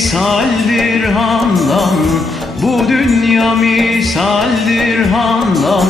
misaldir handan Bu dünya misaldir handan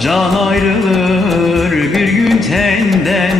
Can ayrılır bir gün tenden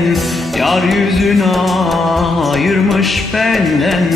Yar yüzünü ayırmış benden.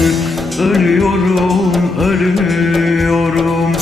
Ölüyorum, ölüyorum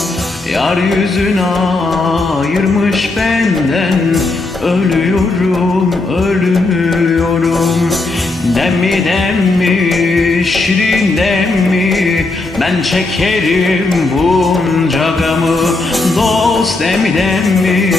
Yar yüzünü ayırmış benden. Ölüyorum, ölüyorum Demmi demmi, şirin Ben çekerim bunca gamı. Dost demmi demmi,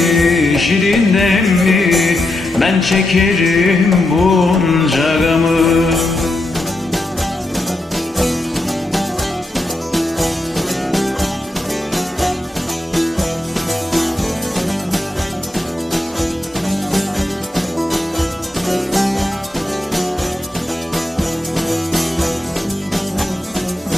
şirin demmi Ben çekerim bunca gamı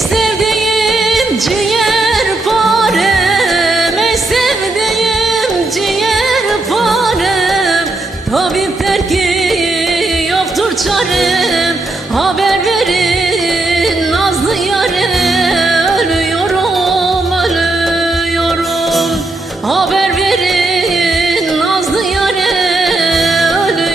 Is there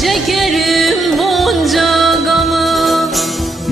çekerim bunca gamı.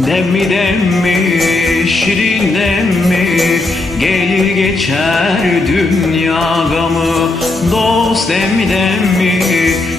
Demmi demmi, şirin demmi Gelir geçer dünya gamı. Dost demmi demmi,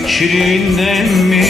şirin demmi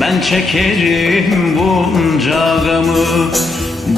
Ben çekerim bunca gamı.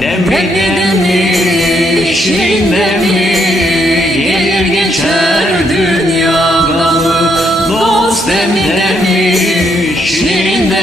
Demmi demmi, şirin demmi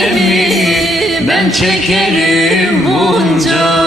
demmi Ben çekerim bunca